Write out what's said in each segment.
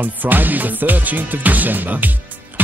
On Friday, the 13th of December,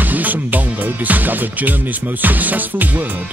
Bruce and Bongo discovered Germany's most successful word,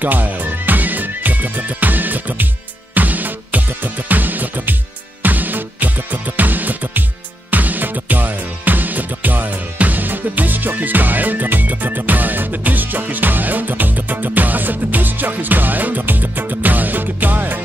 geil. Geil. Geil. The disc jockey's geil. The disc jockey's geil. I said the disc jockey's geil. Geil. Geil.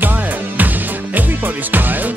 Geil. Everybody's geil.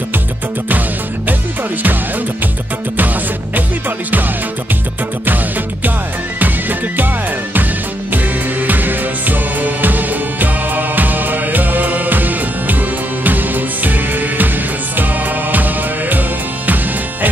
Everybody's geil.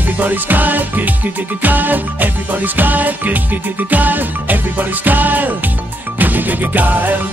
Everybody's geil, good, good, good, good, geil. Everybody's geil, good, good, good, good, geil. Everybody's geil, good, good, good, good, geil.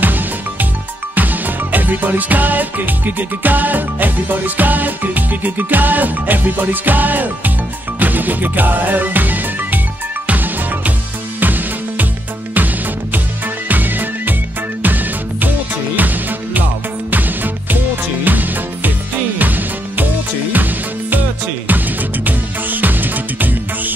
Everybody's geil, good, good, good, good, geil. Everybody's geil, good, good, good, good, geil. Everybody's geil, good, good, good, good, geil.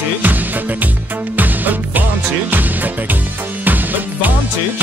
Advantage. Advantage. Advantage.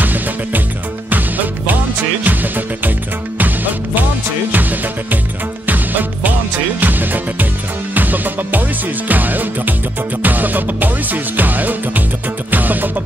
Advantage. Advantage. Advantage. Boris is geil. Boris is geil.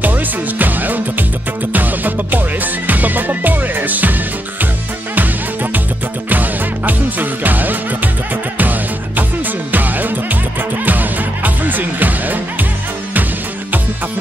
Boris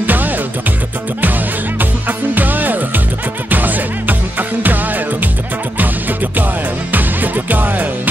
geil. Geil. Athens geil. I said Athens, Athens geil. Geil. Geil.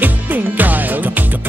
Ich bin geil. Du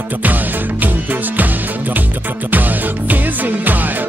bist geil. Wir sind geil.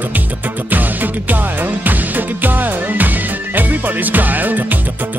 Geil. Geil. Everybody's geil.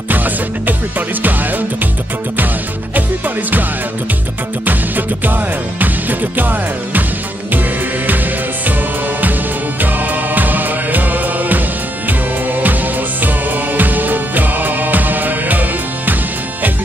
I said everybody's geil. Everybody's geil. Geil. Geil.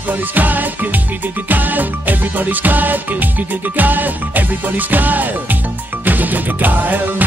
Everybody's geil, good, good, good, geil. Everybody's geil, good, good, good, good, geil. Everybody's geil, good, good, good, good, geil.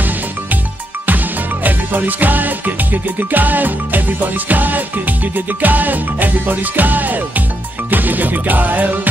Everybody's geil, good, good, good, good, geil. Everybody's geil, good, good, good, good, geil. Everybody's geil, good, good, good, good, geil.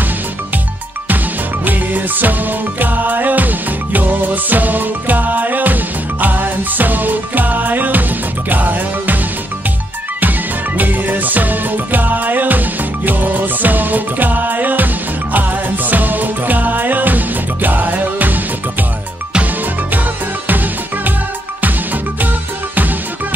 We're so geil, you're so geil, I'm so geil, geil. So geil, I'm so geil, geil.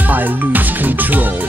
I lose control,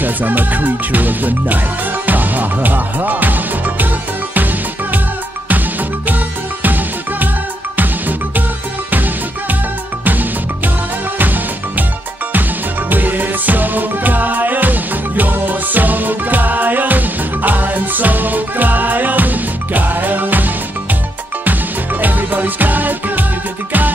cause I'm a creature of the night. Ha ha ha ha ha.